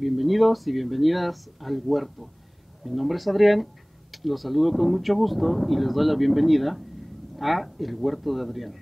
Bienvenidos y bienvenidas al huerto. Mi nombre es Adrián, los saludo con mucho gusto y les doy la bienvenida a El Huerto de Adrián.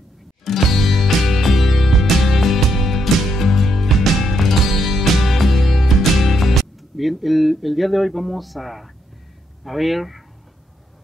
Bien, el, día de hoy vamos a, a ver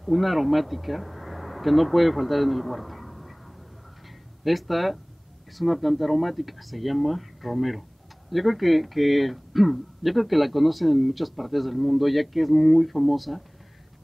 una aromática que no puede faltar en el huerto. Esta es una planta aromática, se llama romero. Yo creo que, yo creo que la conocen en muchas partes del mundo, ya que es muy famosa,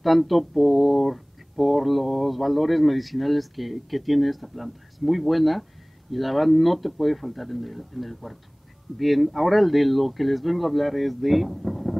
tanto por, por los valores medicinales que, que tiene esta planta. Es muy buena y la verdad no te puede faltar en el, en el huerto. Bien, ahora el de lo que les vengo a hablar es de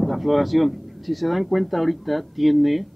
la floración. Si se dan cuenta ahorita tiene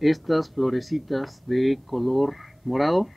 estas florecitas de color morado,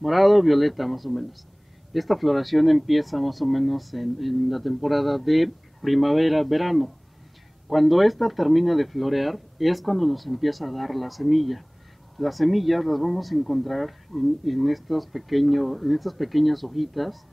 morado violeta más o menos. Esta floración empieza más o menos en, la temporada de primavera-verano. Cuando esta termina de florear es cuando nos empieza a dar la semilla. Las semillas las vamos a encontrar en, estos pequeños, en estas pequeñas hojitas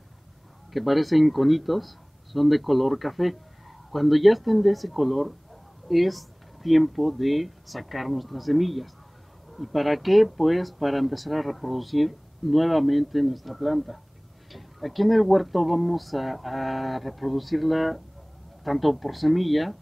que parecen conitos, son de color café. Cuando ya estén de ese color, es tiempo de sacar nuestras semillas. ¿Y para qué? Pues para empezar a reproducir nuevamente nuestra planta. Aquí en el huerto vamos a, reproducirla tanto por semilla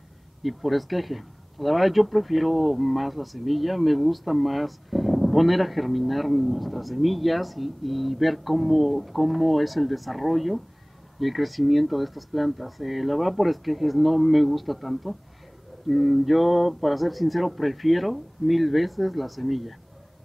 y por esqueje. La verdad yo prefiero más la semilla, me gusta más poner a germinar nuestras semillas y, y ver cómo, cómo es el desarrollo y el crecimiento de estas plantas. Eh, la verdad por esquejes no me gusta tanto. Mm, yo, para ser sincero, prefiero mil veces la semilla.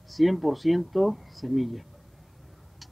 100% semilla.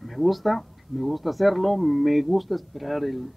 Me gusta, me gusta hacerlo, me gusta esperar el,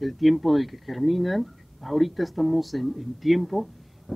el tiempo en el que germinan. Ahorita estamos en, tiempo.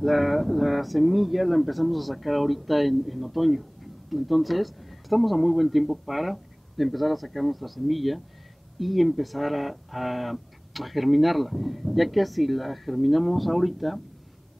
La, la, semilla la empezamos a sacar ahorita en, en otoño. Entonces, estamos a muy buen tiempo para empezar a sacar nuestra semilla y empezar a, a, a, germinarla. Ya que si la germinamos ahorita,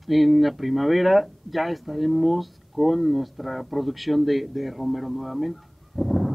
en la primavera ya estaremos con nuestra producción de, de romero nuevamente.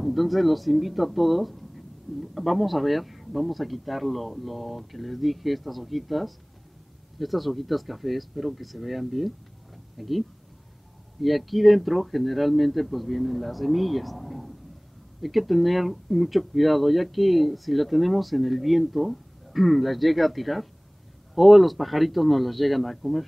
Entonces los invito a todos, vamos a ver, vamos a quitar lo, que les dije, estas hojitas, estas hojitas café, espero que se vean bien, aquí. Y aquí dentro generalmente pues vienen las semillas hay que tener mucho cuidado, ya que si la tenemos en el viento, las llega a tirar o los pajaritos nos las llegan a comer.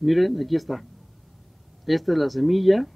Miren, aquí está. Esta es la semilla.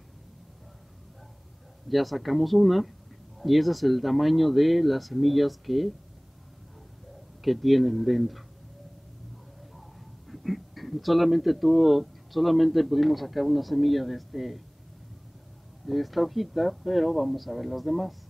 Ya sacamos una y ese es el tamaño de las semillas que, que tienen dentro. Solamente tuvo, solamente pudimos sacar una semilla de este de esta hojita, pero vamos a ver las demás.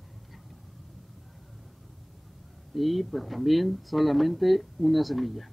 Y pues también solamente una semilla.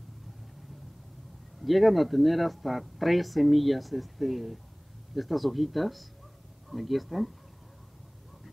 Llegan a tener hasta tres semillas este estas hojitas. Aquí están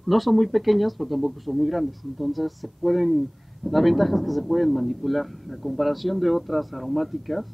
no son muy pequeñas pero tampoco son muy grandes. Entonces se pueden la ventaja es que se pueden manipular. A comparación de otras aromáticas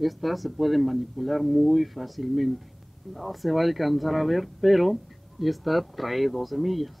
estas se pueden manipular muy fácilmente. No se va a alcanzar a ver pero esta trae dos semillas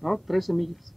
no tres semillas.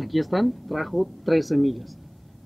Aquí están, trajo tres semillas.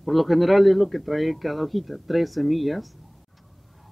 Por lo general es lo que trae cada hojita, tres semillas.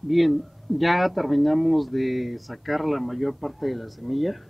Bien, ya terminamos de sacar la mayor parte de la semilla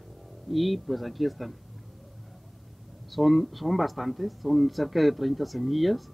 y pues aquí están. Son, son bastantes, son cerca de 30 semillas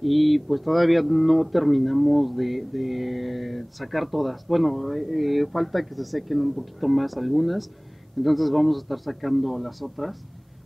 y pues todavía no terminamos de, sacar todas. Bueno, eh, falta que se sequen un poquito más algunas, entonces vamos a estar sacando las otras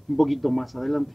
un poquito más adelante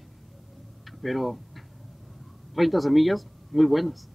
pero 30 semillas muy buenas.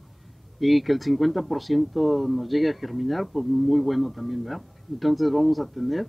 Y que el 50% nos llegue a germinar, pues muy bueno también, ¿verdad? Entonces vamos a tener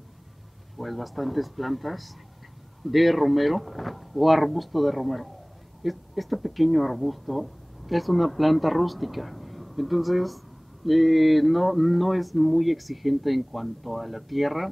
pues bastantes plantas de romero o arbusto de romero. Este pequeño arbusto es una planta rústica, entonces eh, no, no es muy exigente en cuanto a la tierra.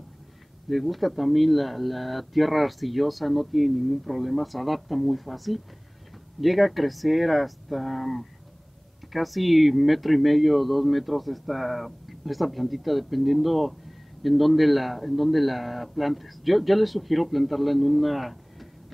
Le gusta también la, la tierra arcillosa, no tiene ningún problema, se adapta muy fácil llega a crecer hasta casi metro y medio, dos metros esta, esta plantita, dependiendo en dónde la, en dónde la plantes. Yo, yo les sugiero plantarla en una,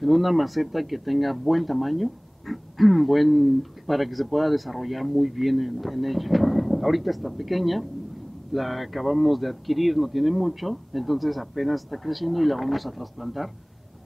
en una maceta que tenga buen tamaño, buen para que se pueda desarrollar muy bien en, en ella. Ahorita está pequeña, la acabamos de adquirir, no tiene mucho, entonces apenas está creciendo y la vamos a trasplantar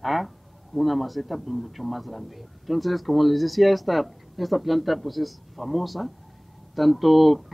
a una maceta pues mucho más grande. Entonces, como les decía, esta, esta planta pues es famosa, tanto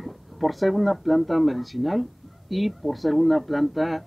por ser una planta medicinal y por ser una planta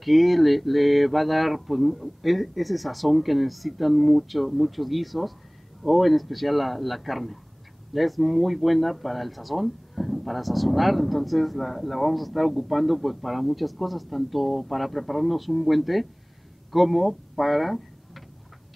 que le, va a dar pues, ese sazón que necesitan mucho, muchos guisos o en especial la, la carne. Es muy buena para el sazón, para sazonar, entonces la, la, vamos a estar ocupando pues para muchas cosas, tanto para prepararnos un buen té como para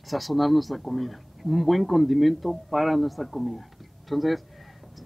sazonar nuestra comida. Un buen condimento para nuestra comida. Entonces,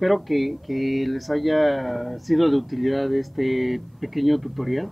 espero que, les haya sido de utilidad este pequeño tutorial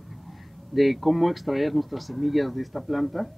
de cómo extraer nuestras semillas de esta planta.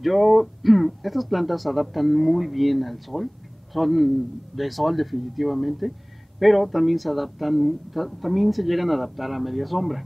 Yo, estas plantas se adaptan muy bien al sol, son de sol definitivamente, pero también se adaptan, también se llegan a adaptar a media sombra.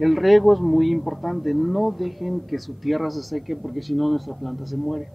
El riego es muy importante, no dejen que su tierra se seque porque si no nuestra planta se muere.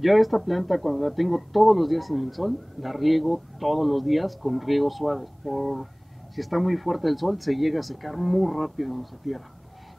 Yo esta planta cuando la tengo todos los días en el sol, la riego todos los días con riegos suaves. Por si está muy fuerte el sol, se llega a secar muy rápido en nuestra tierra.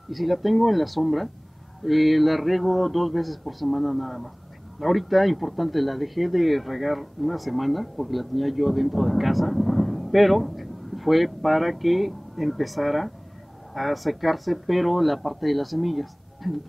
Y si la tengo en la sombra, eh, la riego dos veces por semana nada más. Ahorita, importante, la dejé de regar una semana porque la tenía yo dentro de casa, pero fue para que empezara a secarse, pero la parte de las semillas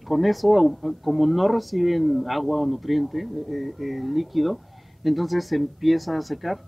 con eso, como no reciben agua o nutriente eh, eh, líquido, entonces se empieza a secar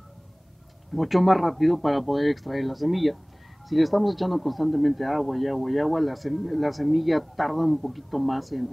mucho más rápido para poder extraer la semilla. Si le estamos echando constantemente agua y agua y agua, la, semilla, tarda un poquito más en,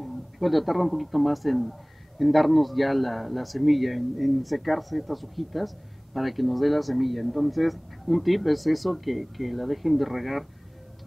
tarda un poquito más en, darnos ya la, semilla, en, secarse estas hojitas para que nos dé la semilla. Entonces, un tip es eso, que, que la dejen de regar,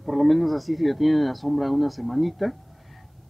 por lo menos así si la tienen en la sombra una semanita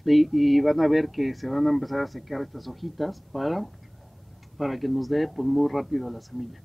y, van a ver que se van a empezar a secar estas hojitas para, para que nos dé pues, muy rápido la semilla.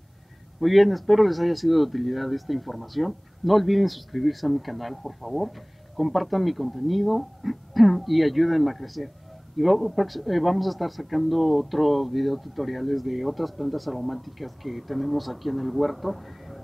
Muy bien, espero les haya sido de utilidad esta información. No olviden suscribirse a mi canal, por favor. Compartan mi contenido y ayúdenme a crecer. Y eh, vamos a estar sacando otros video tutoriales de otras plantas aromáticas que tenemos aquí en el huerto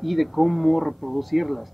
y de cómo reproducirlas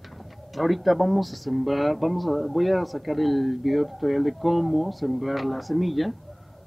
ahorita vamos a sembrar, vamos a, voy a sacar el video tutorial de cómo sembrar la semilla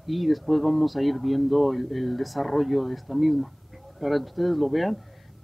y después vamos a ir viendo el, desarrollo de esta misma. Para que ustedes lo vean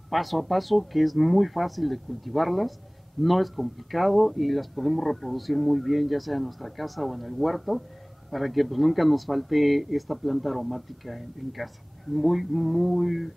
paso a paso que es muy fácil de cultivarlas no es complicado y las podemos reproducir muy bien ya sea en nuestra casa o en el huerto para que pues nunca nos falte esta planta aromática en, en casa. Muy muy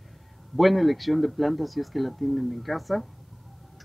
buena elección de plantas si es que la tienen en casa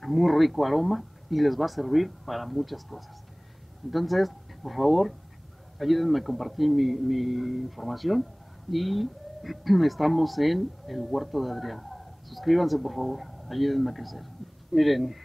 muy rico aroma y les va a servir para muchas cosas. Entonces, por favor, ayúdenme a compartir mi, información y estamos en el huerto de Adrián. Suscríbanse, por favor, ayúdenme a crecer. Miren,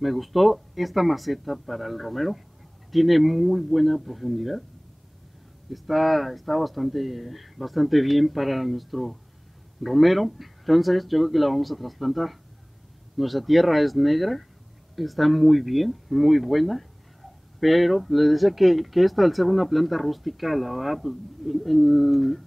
me gustó esta maceta para el romero. Tiene muy buena profundidad. Está, está bastante, bastante bien para nuestro romero. Entonces yo creo que la vamos a trasplantar. Nuestra tierra es negra, está muy bien, muy buena. Pero les decía que, que esta al ser una planta rústica, la va, pues, en,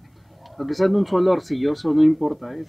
aunque sea en un suelo arcilloso, no importa, ¿eh?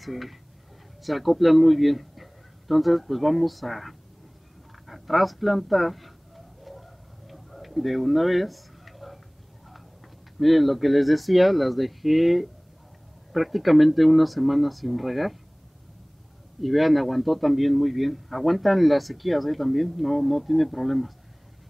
se, acoplan muy bien. Entonces, pues vamos a, a trasplantar de una vez. Miren, lo que les decía, las dejé prácticamente una semana sin regar y vean aguantó también muy bien. Aguantan las sequías ¿eh? también no, no tiene problemas.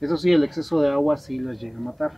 Eso sí el exceso de agua sí las llega a matar.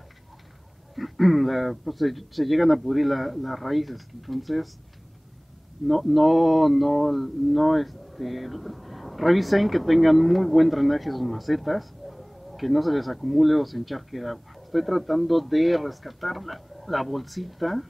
Pues, se, llegan a pudrir las raíces. Entonces no no no no este revisen que tengan muy buen drenaje sus macetas que no se les acumule o se encharque de agua. Estoy tratando de rescatar la, la bolsita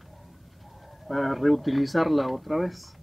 para reutilizarla otra vez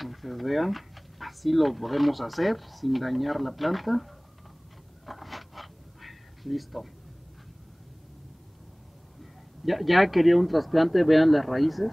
entonces vean, así lo podemos hacer sin dañar la planta. Listo. Ya, quería un trasplante, vean las raíces.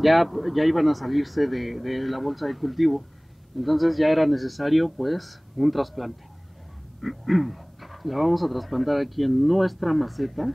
Ya, ya iban a salirse de, de la bolsa de cultivo. Entonces ya era necesario pues un trasplante. la vamos a trasplantar aquí en nuestra maceta.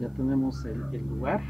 Ya tenemos el, el lugar.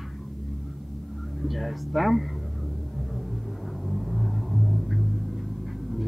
Ya está.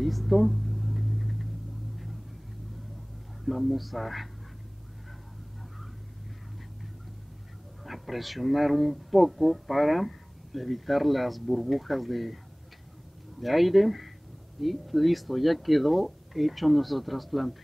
Listo. Vamos a, presionar un poco para evitar las burbujas de, de aire. Y listo, ya quedó hecho nuestro trasplante.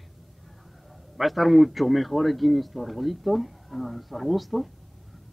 Va a estar mucho mejor aquí nuestro arbolito, nuestro arbusto,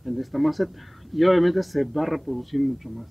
en esta maceta. Y obviamente se va a reproducir mucho más.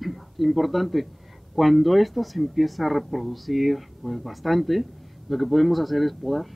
Importante, cuando esto se empieza a reproducir pues bastante, lo que podemos hacer es podar.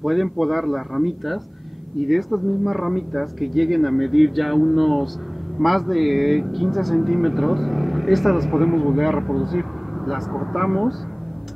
Pueden podar las ramitas y de estas mismas ramitas que lleguen a medir ya unos más de 15 centímetros, estas las podemos volver a reproducir. Las cortamos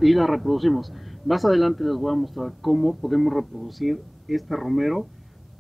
y las reproducimos. Más adelante les voy a mostrar cómo podemos reproducir este romero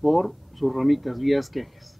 por sus ramitas vía esquejes.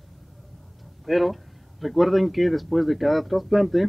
Pero recuerden que después de cada trasplante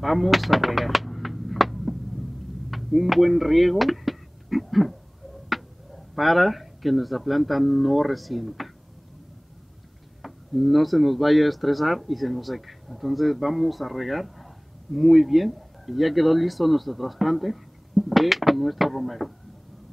vamos a regar. Un buen riego para que nuestra planta no resienta. No se nos vaya a estresar y se nos seca. Entonces vamos a regar muy bien. Y ya quedó listo nuestro trasplante de nuestro romero.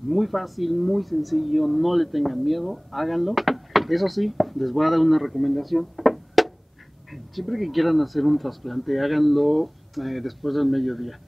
Muy fácil, muy sencillo, no le tengan miedo, háganlo. Eso sí, les voy a dar una recomendación. Siempre que quieran hacer un trasplante, háganlo eh, después del mediodía.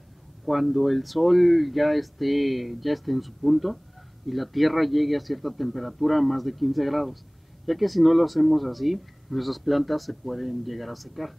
Cuando el sol ya esté, ya esté en su punto y la tierra llegue a cierta temperatura, más de 15 grados. Ya que si no lo hacemos así, nuestras plantas se pueden llegar a secar.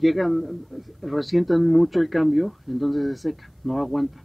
Llegan, resienten mucho el cambio, entonces se seca, no aguanta.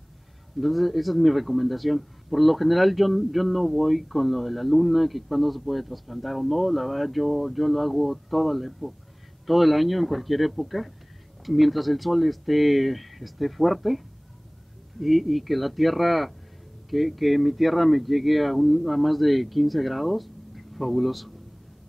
Entonces esa es mi recomendación. Por lo general yo, yo no voy con lo de la luna, que cuando se puede trasplantar o no, la verdad yo, yo lo hago todo el, todo el año, en cualquier época, mientras el sol esté, esté fuerte y, que la tierra, que, que, mi tierra me llegue a, un, a más de 15 grados, fabuloso.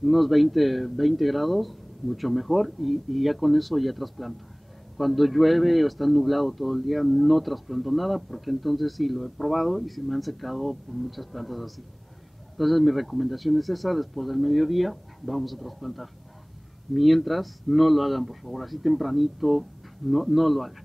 Unos 20, 20 grados, mucho mejor, y, y ya con eso ya trasplanto. Cuando llueve o está nublado todo el día, no trasplanto nada, porque entonces sí lo he probado y se me han secado muchas plantas así. Entonces mi recomendación es esa, después del mediodía vamos a trasplantar. Mientras, no lo hagan por favor, así tempranito, no, no lo hagan.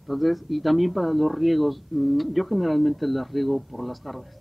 Entonces, y también para los riegos, mm, yo generalmente las riego por las tardes,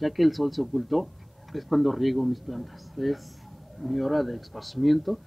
ya que el sol se ocultó, es cuando riego mis plantas. Es mi hora de esparcimiento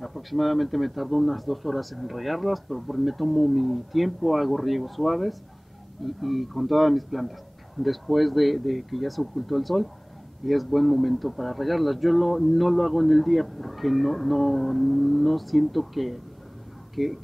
aproximadamente me tardo unas dos horas en regarlas, pero me tomo mi tiempo, hago riegos suaves y, con todas mis plantas. Después de, que ya se ocultó el sol, y es buen momento para regarlas. Yo no lo hago en el día porque no, no, no siento que, que,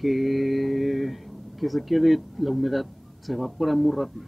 que, se quede la humedad, se evapora muy rápido.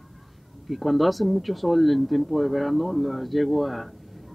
Y cuando hace mucho sol en tiempo de verano, las llego a,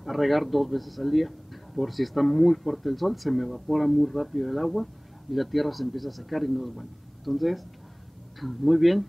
a regar dos veces al día por si está muy fuerte el sol, se me evapora muy rápido el agua y la tierra se empieza a secar y no es bueno. Entonces, muy bien,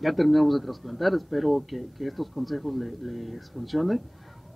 ya terminamos de trasplantar, espero que, estos consejos les funcione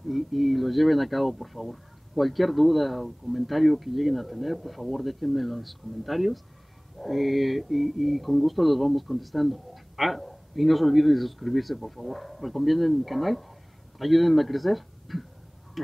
y, los lleven a cabo, por favor. Cualquier duda o comentario que lleguen a tener, por favor déjenme en los comentarios eh, y, y, con gusto los vamos contestando. Ah, y no se olviden de suscribirse, por favor. Recomienden mi canal, ayúdenme a crecer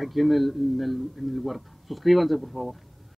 aquí en el, en el, en el huerto. Suscríbanse, por favor.